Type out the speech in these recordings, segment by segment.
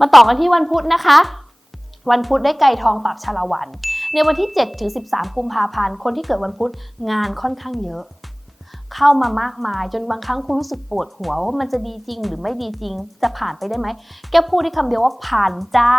มาต่อกันที่วันพุธนะคะ วันพุธได้ไก่ทองปรับชาละวัน ในวันที่7ถึง13 กุมภาพันธ์คนที่เกิดวันพุธงานค่อนข้างเยอะ เข้ามามากมายจนบางครั้งคุณรู้สึกปวดหัวว่ามันจะดีจริงหรือไม่ดีจริง จะผ่านไปได้ไหม แกพูดได้คำเดียวว่าผ่านจ้า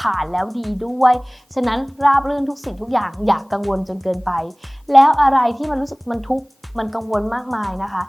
ผ่านแล้วดีด้วย ฉะนั้นราบรื่นทุกสิ่งทุกอย่างอย่ากกังวลจนเกินไป แล้วอะไรที่มันรู้สึกมันทุกข์มันกังวลมากมายนะคะ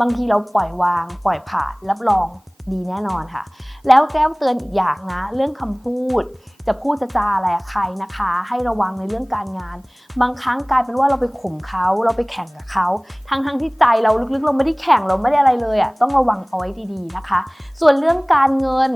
บางทีเราปล่อยวาง ปล่อยผ่านรับรอง ดีแน่นอนค่ะ แล้วแก้วเตือนอีกอย่างนะ เรื่องคำพูด จะพูดจะจาอะไรใครนะคะ ให้ระวังในเรื่องการงาน บางครั้งกลายเป็นว่าเราไปข่มเขาเราไปแข่งกับเขาทั้งทั้งที่ใจเราลึกๆ เราไม่ได้แข่งเราไม่ได้อะไรเลยอะต้องระวังเอาไว้ดีๆนะคะ ส่วนเรื่องการเงิน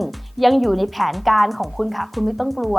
ยังอยู่ในแผนการของคุณค่ะ คุณไม่ต้องกลัว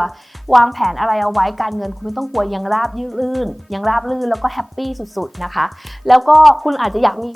วางแผนอะไรเอาไว้การเงิน คุณไม่ต้องกลัวยังราบลื่น ยังราบลื่นแล้วก็แฮปปี้สุดๆนะคะ แล้วก็คุณอาจจะอยากมี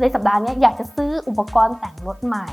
ในสัปดาห์นี้อยากจะซื้ออุปกรณ์แต่งรถใหม่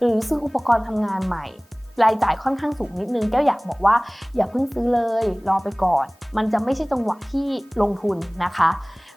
หรือซื้ออุปกรณ์ทำงานใหม่ รายจ่ายค่อนข้างสูงนิดนึงแก้วอยากบอกว่าอย่าเพิ่งซื้อเลยรอไปก่อน มันจะไม่ใช่จังหวะที่ลงทุนนะคะ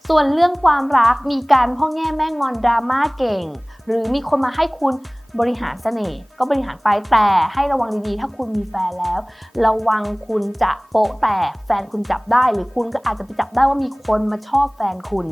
ส่วนเรื่องความรักมีการพ่อแง่แม่งอนดราม่าเก่ง หรือมีคนมาให้คุณบริหารเสน่ห์ก็บริหารไปแต่ให้ระวังดีๆ ถ้าคุณมีแฟนแล้ว ระวังคุณจะโป๊ะแตกแฟนคุณจับได้ หรือคุณก็อาจจะไปจับได้ว่ามีคนมาชอบแฟนคุณ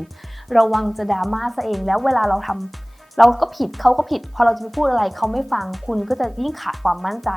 ระวังจะดราม่าซะเองแล้วเวลาเราทำ เราก็ผิดเขาก็ผิด พอเราจะไปพูดอะไรเขาไม่ฟังคุณก็จะยิ่งขาดความมั่นใจ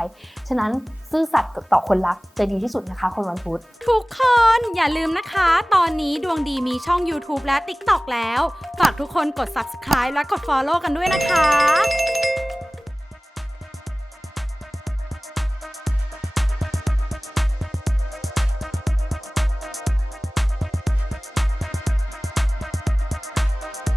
ฉะนั้นซื่อสัตย์ต่อคนรักจะดีที่สุดนะคะ คนวันพุธทุกคนอย่าลืมนะคะ ตอนนี้ดวงดีมีช่อง YouTube และ TikTok แล้ว ฝากทุกคนกด subscribe และกด follow กันด้วยนะคะ